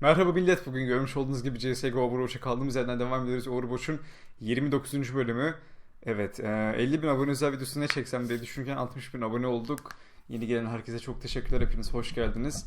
Merhaba millet. Bugün görmüş olduğunuz gibi CSGO Overwatch'a kaldığımız yerden devam ediyoruz. Overwatch'un 29. bölümü. Evet, e, 50 bin abone özel videosu ne çeksem diye düşünürken 60 bin abone olduk. Yeni gelen herkese çok teşekkürler. Hepiniz hoş geldiniz.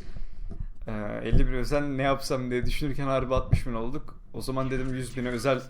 E, 50 bin özel ne yapsam diye düşünürken harbi 60 bin olduk. O zaman dedim 100 bine özel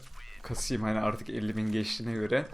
kasayım hani artık 50 bin geçtiğine göre.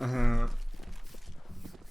E,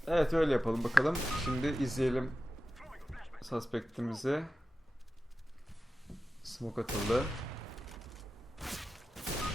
Evet öyle yapalım bakalım. Şimdi izleyelim suspect'imizi. Smoke atıldı.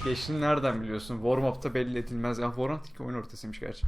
Geçtiğini nereden biliyorsun? Warm-up'ta belli edilmez. Ya Warm-up değil ki oyun ortasıymış gerçi.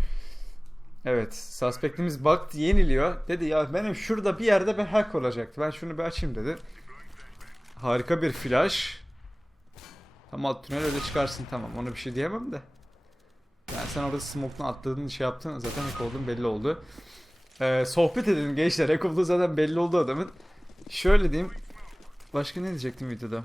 Evet. Suspect'imiz baktı yeniliyor. Dedi ya benim şurada bir yerde bir hack olacaktı. Ben şunu bir açayım dedi. Harika bir flash. Tam alt tünel öyle çıkarsın tamam. Ona bir şey diyemem de. Yani sen orada smoke'dan atladığın şey yaptın zaten hack olduğun belli oldu. Ee, sohbet edelim gençler. Hack olduğu zaten belli oldu adamın. Şöyle diyeyim. Başka ne diyecektim videoda?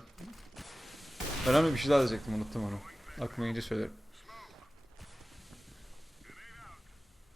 Önemli bir şey daha diyecektim unuttum onu. Aklıma gelince söylerim.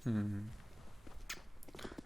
Hmm.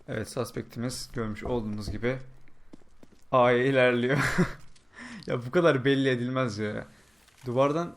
Evet suspectimiz görmüş olduğunuz gibi A'ya ilerliyor. ya bu kadar belli edilmez ya. Duvardan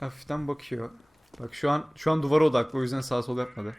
hafiften bakıyor. Bak şu an şu an duvara odaklı o yüzden sağ sol yapmadı.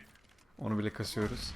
Onu bile kasıyoruz.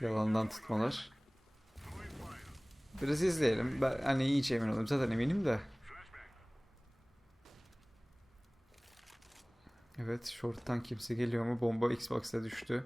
Yalandan tutmalar. Biraz izleyelim. Ben hani iyice emin olayım. Zaten eminim de. Evet, short'tan kimse geliyor mu? Bomba Xbox'a düştü.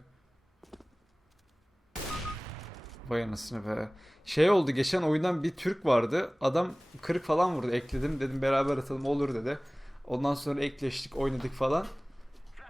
Vay anasını be. Şey oldu geçen oyundan bir Türk vardı. Adam 40 falan vurdu. Ekledim dedim beraber atalım olur dedi. Ondan sonra ekleştik oynadık falan.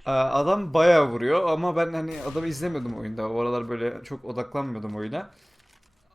Ee, Adam bayağı vuruyor ama ben hani adamı izlemiyordum oyunda. O aralar böyle çok odaklanmıyordum oyuna.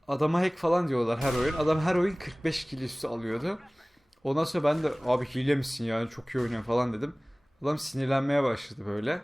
Adama hack falan diyorlar her oyun. Adam her oyun 45 kill üstü alıyordu. Ondan sonra ben de abi hile misin yani çok iyi oynuyorsun falan dedim. Adam sinirlenmeye başladı böyle.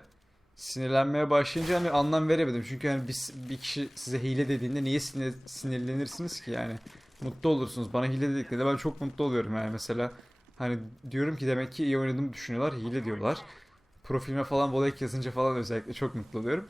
Sinirlenmeye başlayınca hani anlam veremedim. Çünkü hani biz, bir kişi size hile dediğinde niye sinir, sinirlenirsiniz ki yani? Mutlu olursunuz. Bana hile dediklerinde ben çok mutlu oluyorum yani mesela. Hani diyorum ki demek ki iyi oynadığımı düşünüyorlar. Hile diyorlar. Profilime falan volek yazınca falan özellikle çok mutlu oluyorum.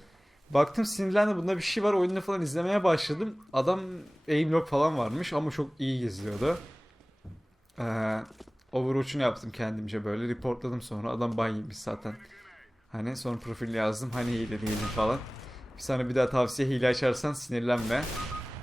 Baktım sinirlendi bunda bir şey var oyunu falan izlemeye başladım. Adam aim lock falan varmış ama çok iyi geziyordu. Ee, Overwatch'unu yaptım kendimce böyle reportladım sonra adam ban zaten. Hani sonra profilini yazdım hani hile değilim falan. Bir sana bir daha tavsiye hile açarsan sinirlenme.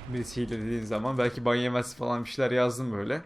Birisi hile dediğin zaman belki ban yemez falan bir şeyler yazdım böyle.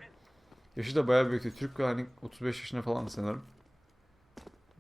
Yaşı da bayağı büyüktü. Türk hani 35 yaşında falan sanırım.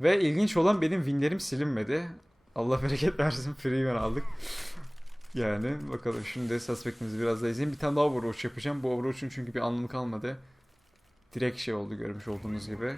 Ve ilginç olan benim winlerim silinmedi. Allah bereket versin free win aldık. Yani bakalım şimdi suspect'imizi biraz daha izleyin. Bir tane daha Overwatch yapacağım. Bu Overwatch'un çünkü bir anlamı kalmadı. Direkt şey oldu görmüş olduğunuz gibi.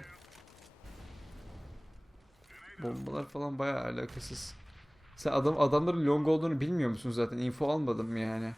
Bombalar falan bayağı alakasız. Sen adam adamların long olduğunu bilmiyor musun zaten? Info almadın mı yani?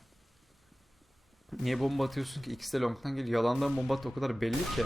Niye bomba atıyorsun ki? İkisi de long'tan geliyor. Yalandan bomba at o kadar belli ki.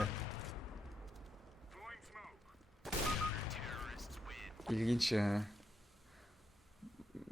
İlginç yani.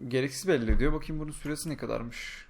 Gereksiz belli ediyor. Bakayım bunun süresi ne kadarmış.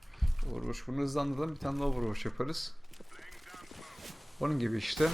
Overwatch bunu hızlandıralım. Bir tane daha Overwatch yaparız. Onun gibi işte.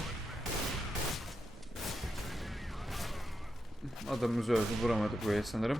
Adamımız öldü. Vuramadık el sanırım.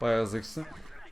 Bayağı zıksın.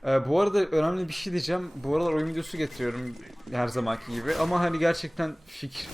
Ee, bu arada önemli bir şey diyeceğim. Bu aralar oyun videosu getiriyorum her zamanki gibi. Ama hani gerçekten fikir...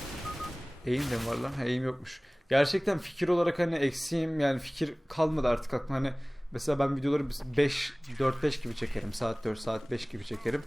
Eğim de var lan? Eğim yokmuş. Gerçekten fikir olarak hani eksiğim yani fikir kalmadı artık aklıma. Hani mesela ben videoları 5, 4-5 gibi çekerim. Saat 4, saat 5 gibi çekerim.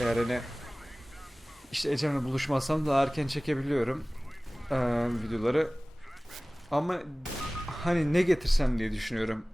Eğer hani işte Ecem'le buluşmazsam daha erken çekebiliyorum ee, videoları. Ama hani ne getirsem diye düşünüyorum.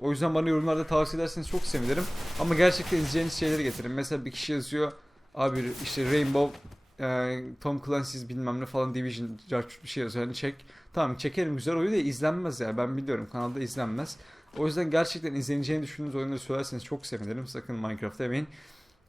O yüzden bana yorumlarda tavsiye ederseniz çok sevinirim. Ama gerçekten izleyeceğiniz şeyleri getirin. Mesela bir kişi yazıyor. Abi işte Rainbow e, Tom Clancy's bilmem ne falan Division bir şey yazıyor. Hani çek. Tamam çekerim güzel oyun da izlenmez ya. Ben biliyorum kanalda izlenmez. O yüzden gerçekten izleneceğini düşündüğünüz oyunları söylerseniz çok sevinirim. Sakın Minecraft demeyin.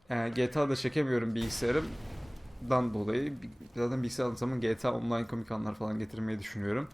E, GTA'da çekemiyorum bilgisayarımdan dolayı. Zaten bilgisayar aldığım zaman GTA Online komik anlar falan getirmeyi düşünüyorum.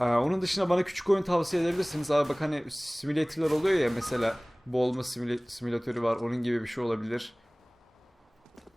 Ee, onun dışında bana küçük oyun tavsiye edebilirsiniz. Abi bak hani simülatörler oluyor ya mesela boğulma simüla- simülatörü var. Onun gibi bir şey olabilir.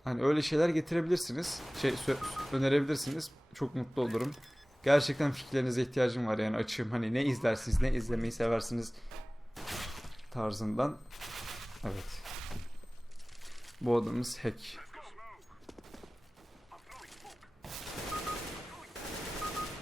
Hani öyle şeyler getirebilirsiniz. Şey önerebilirsiniz. Çok mutlu olurum. Gerçekten fikirlerinize ihtiyacım var yani açığım. Hani ne izlersiniz, ne izlemeyi seversiniz tarzından. Evet. Bu adamımız hack.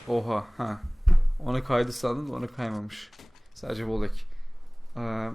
Oha ha. Ona kaydı sandım da ona kaymamış. Sadece Volek. Ee,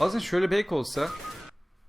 aslında şöyle bek olsa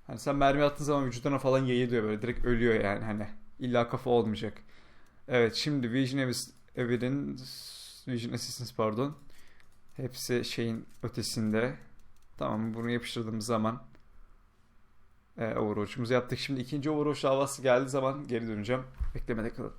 hani sen mermi attığın zaman vücuduna falan yayılıyor böyle direkt ölüyor yani hani. İlla kafa olmayacak. Evet şimdi Vision Evidence Vision Assistance pardon. Hepsi şeyin ötesinde. Tamam bunu yapıştırdığımız zaman e, Overwatch'umuzu yaptık. Şimdi ikinci Overwatch davası geldiği zaman geri döneceğim. Beklemede kalın.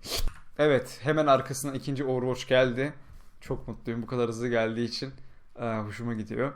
Evet hemen arkasından ikinci Overwatch geldi. Çok mutluyum bu kadar hızlı geldiği için. Ee, hoşuma gidiyor.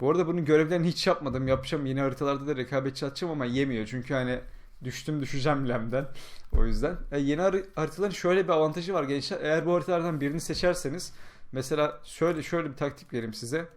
Bu arada bunun görevlerini hiç yapmadım. Yapacağım yeni haritalarda da rekabetçi atacağım ama yemiyor. Çünkü hani düştüm düşeceğim lemden. O yüzden. E, yeni har- haritaların şöyle bir avantajı var gençler. Eğer bu haritalardan birini seçerseniz mesela şöyle şöyle bir taktik vereyim size.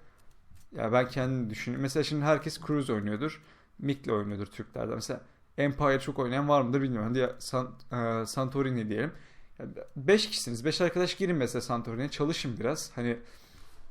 Ya ben kendim düşünüyorum. Mesela şimdi herkes Cruise oynuyordur. Mik'le oynuyordur Türklerde. Mesela Empire çok oynayan var mıdır bilmiyorum. Hadi San, e, Santorini diyelim. 5 kişisiniz. 5 arkadaş girin mesela Santorini'ye. Çalışın biraz. Hani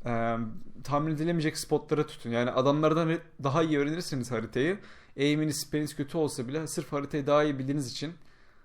e, tahmin edilemeyecek spotlara tutun. Yani adamlardan daha iyi öğrenirsiniz haritayı. Aim'iniz, spelliniz kötü olsa bile sırf haritayı daha iyi bildiğiniz için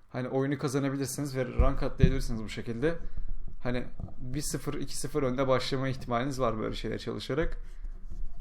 hani oyunu kazanabilirsiniz ve rank atlayabilirsiniz bu şekilde. Hani 1-0, 2-0 önde başlama ihtimaliniz var böyle şeyler çalışarak.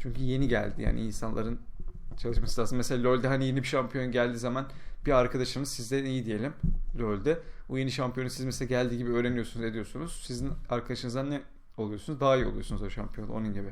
Çünkü yeni geldi yani insanların çalışması lazım. Mesela LoL'de hani yeni bir şampiyon geldiği zaman bir arkadaşınız sizden iyi diyelim LoL'de. O yeni şampiyonu siz mesela geldiği gibi öğreniyorsunuz, ediyorsunuz. Sizin arkadaşınızdan ne oluyorsunuz? Daha iyi oluyorsunuz o şampiyon onun gibi.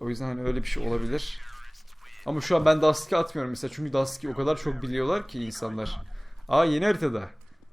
O yüzden hani öyle bir şey olabilir. Ama şu an ben Dusty atmıyorum mesela çünkü Dusty o kadar çok biliyorlar ki insanlar. Aa yeni haritada.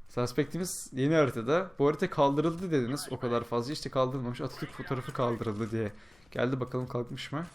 Suspect'imiz yeni haritada. Bu harita kaldırıldı dediniz o kadar fazla. işte kaldırılmamış. Atatürk fotoğrafı kaldırıldı diye. Geldi bakalım kalkmış mı?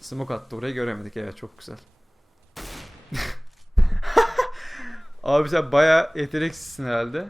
Smoke attı orayı göremedik. Evet çok güzel. Abi sen baya yeteneksizsin herhalde.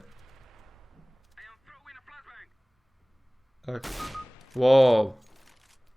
Evet. Wow.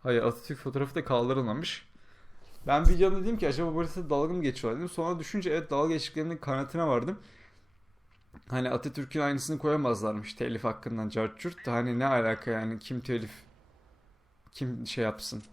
Hayır Atatürk fotoğrafı da kaldırılmamış. Ben videoda dedim ki acaba burası dalga mı geçiyorlar dedim. Sonra düşünce evet dalga geçtiklerinin kanatına vardım. Hani Atatürk'ün aynısını koyamazlarmış telif hakkından carçurt da hani ne alaka yani kim telif kim şey yapsın.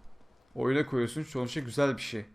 Oyuna koyuyorsun sonuçta güzel bir şey.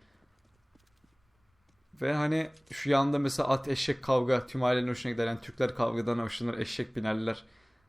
Ve hani şu yanda mesela at eşek kavga tüm ailenin hoşuna gider. Yani Türkler kavgadan hoşlanır eşek binerler.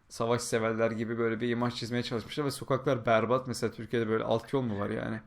Savaş severler gibi böyle bir imaj çizmeye çalışmışlar ve sokaklar berbat. Mesela Türkiye'de böyle alt yol mu var yani?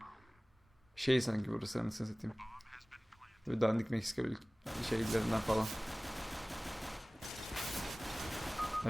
Şey sanki burası anasını satayım. Böyle dandik Meksika ülke şehirlerinden falan.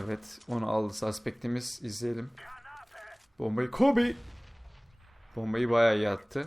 Evet onu aldı suspectimiz izleyelim. Bombayı Kobe. Bombayı bayağı iyi attı.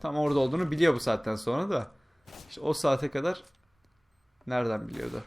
Tam orada olduğunu biliyor bu saatten sonra da. İşte o saate kadar nereden biliyordu?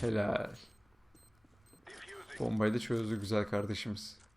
Helal. Bombayı da çözdü güzel kardeşimiz.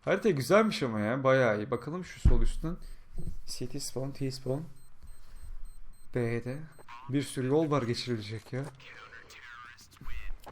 Harita güzelmiş ama ya bayağı iyi. Bakalım şu sol üstten. CT spawn, T spawn. B'de. Bir sürü yol var geçirilecek ya.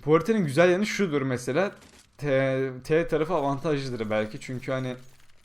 Bu haritanın güzel yanı şudur mesela. T, T tarafı avantajlıdır belki. Çünkü hani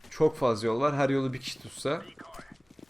çok fazla yol var. Her yolu bir kişi tutsa.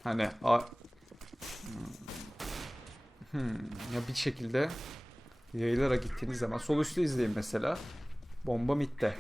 Hani a Hmm, ya bir şekilde yayılarak gittiğiniz zaman sol üstü izleyin mesela. Bomba midde.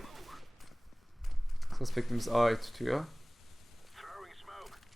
Suspectimiz A'yı tutuyor.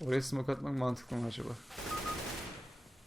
Oraya smoke atmak mantıklı mı acaba?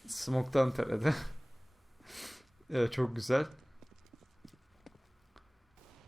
Smoke'tan teredi. evet çok güzel.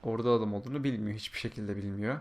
Orada adam olduğunu bilmiyor. Hiçbir şekilde bilmiyor.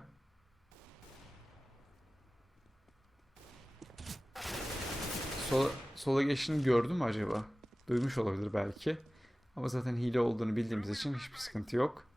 Sola, sola geçtiğini gördü mü acaba? Duymuş olabilir belki. Ama zaten hile olduğunu bildiğimiz için hiçbir sıkıntı yok.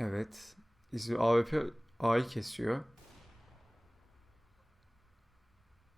Evet. İzliyor. AWP A'yı kesiyor.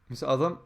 Mesela adam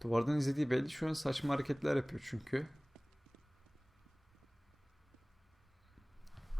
duvardan izlediği belli şu an saçma hareketler yapıyor çünkü.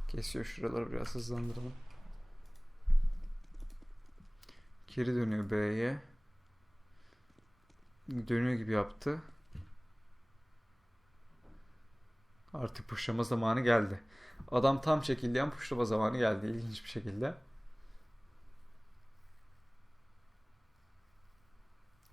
Kesiyor şuraları biraz hızlandıralım. Geri dönüyor B'ye. Dönüyor gibi yaptı. Artık pushlama zamanı geldi. Adam tam çekildiği pushlama zamanı geldi ilginç bir şekilde.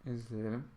İzleyelim.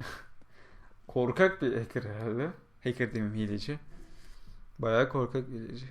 Korkak bir hacker herhalde. Hacker demeyeyim hileci. Bayağı korkak bir hileci.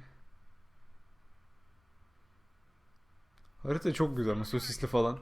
Harita çok güzel ama sosisli falan.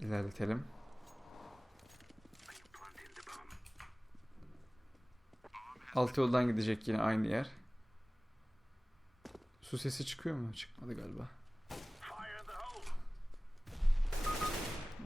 İlerletelim. Alt yoldan gidecek yine aynı yer. Su sesi çıkıyor mu? Çıkmadı galiba.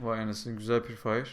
Vay anasını güzel bir fire.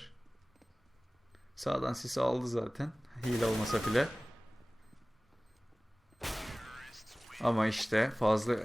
Sağdan sisi aldı zaten. Hile olmasa bile. Ama işte fazla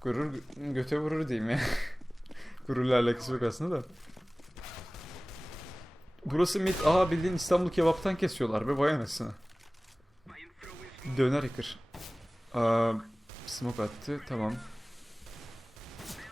gurur göte vurur diyeyim ya. Gururla alakası yok aslında da. Burası mid. Aha bildiğin İstanbul kebaptan kesiyorlar be vay anasını. Döner hacker. Aa, smoke attı. Tamam.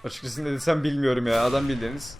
Açıkçası ne desem bilmiyorum ya. Adam bildiğiniz.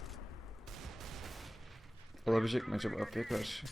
Olabilecek mi acaba AP'ye karşı?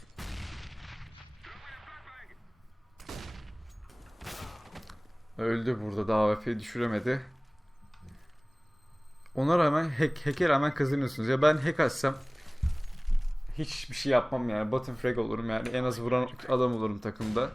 Öldü burada da AWP'yi düşüremedi. Ona rağmen hack, hack'e rağmen kazanıyorsunuz. Ya ben hack açsam hiçbir şey yapmam yani. Bottom frag olurum yani. En az vuran adam olurum takımda.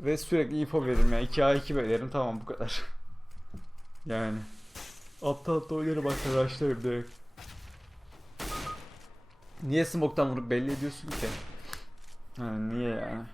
Ve sürekli info veririm yani. 2A2 veririm tamam bu kadar. yani. Aptal aptal oynarım arkadaşlarım direkt. Niye smoke'tan vurup belli ediyorsun ki? Ha, niye yani?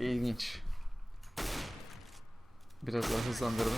İlginç. Biraz daha hızlandırdım.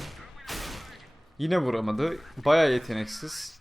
Yine vuramadı. Baya yeteneksiz.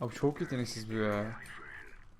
Abi çok yeteneksiz bu ya.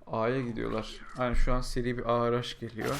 A'ya gidiyorlar. Yani şu an seri bir A rush geliyor.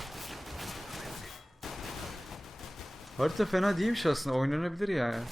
Harita fena değilmiş aslında. Oynanabilir yani.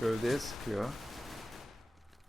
Gövdeye sıkıyor.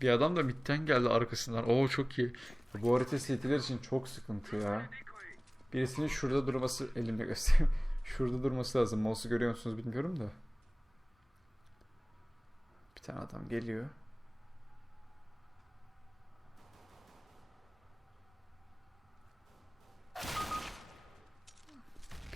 Bir adam da midden geldi arkasından. Oo çok iyi. Bu harita CT'ler için çok sıkıntı ya. Birisinin şurada durması elimde göstereyim. şurada durması lazım. Mouse'u görüyor musunuz bilmiyorum da. Bir tane adam geliyor.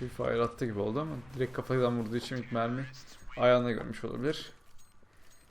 Bir fire attı gibi oldu ama direkt kafadan vurduğu için ilk mermi ayağına görmüş olabilir.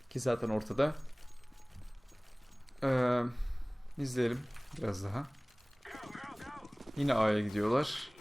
Ki zaten ortada. Ee, izleyelim biraz daha. Yine A'ya gidiyorlar.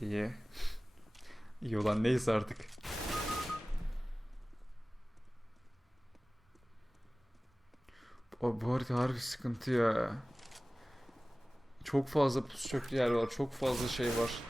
İyi. İyi olan neyse artık. O bu harita harbi sıkıntı ya. Çok fazla pusacak yer var. Çok fazla şey var.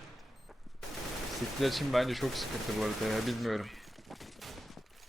Sitler için bence çok sıkıntı bu arada ya. Bilmiyorum.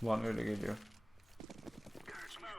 Van öyle geliyor.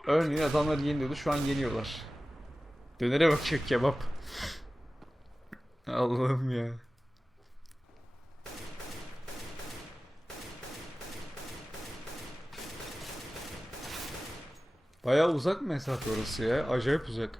Örneğin adamlar yeniyordu. Şu an yeniyorlar. Dönere bakıyor kebap. Allah'ım ya. Bayağı uzak mesafe orası ya. Acayip uzak.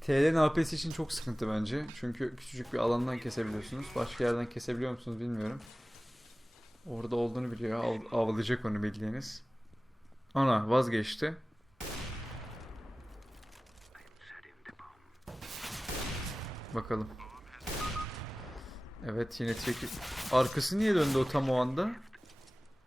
TL'nin AP'si için çok sıkıntı bence. Çünkü küçücük bir alandan kesebiliyorsunuz. Başka yerden kesebiliyor musunuz bilmiyorum. Orada olduğunu biliyor. Av, avlayacak onu bildiğiniz. Ana vazgeçti. Bakalım. Evet yine trick. Arkası niye döndü o tam o anda?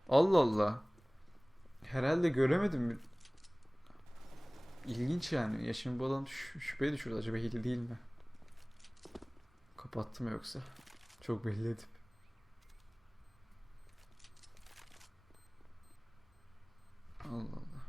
Allah Allah. Herhalde göremedim. İlginç yani. Ya şimdi bu adam şü- şüpheye düşürdü. Acaba hile değil mi? Kapattı mı yoksa? Çok belli edip. Allah Allah.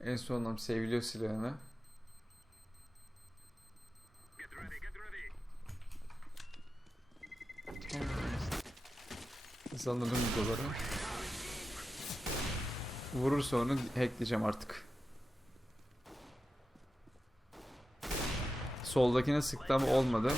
En son adam seviliyor silahını. Sanırım doları. Vurursa onu hackleyeceğim artık. Soldakine sıktı olmadı.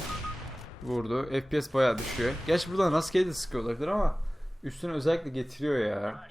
Vurdu. FPS bayağı düşüyor. Gerçi buradan rastgele de sıkıyor olabilir ama üstüne özellikle getiriyor ya.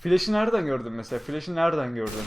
Flash'ı nereden gördün mesela? Flash'ı nereden gördün?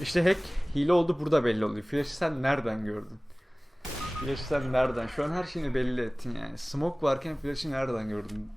İşte hack hile oldu burada belli oluyor. Flash'ı sen nereden gördün? Flash'ı sen nereden? Şu an her şeyini belli ettin yani. Smoke varken flash'ı nereden gördün?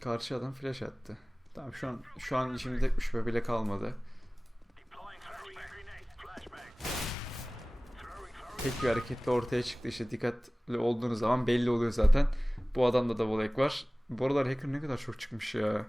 Karşı adam flash attı. Tamam şu an şu an içimde tek bir şüphe bile kalmadı. Tek bir hareketle ortaya çıktı işte dikkatli olduğunuz zaman belli oluyor zaten. Bu adamda da volek var. Bu aralar hacker ne kadar çok çıkmış ya.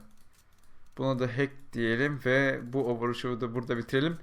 Buna da hack diyelim ve bu Overshow'u da burada bitirelim.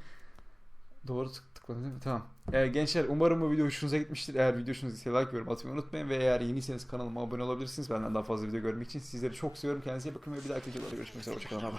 Doğru mi? Tamam. Ee, gençler umarım bu video hoşunuza gitmiştir. Eğer video hoşunuza gitse like yorum atmayı unutmayın ve eğer yeniyseniz kanalıma abone olabilirsiniz. Benden daha fazla video görmek için sizleri çok seviyorum. Kendinize bakın ve bir dahaki videolarda görüşmek üzere. Hoşçakalın.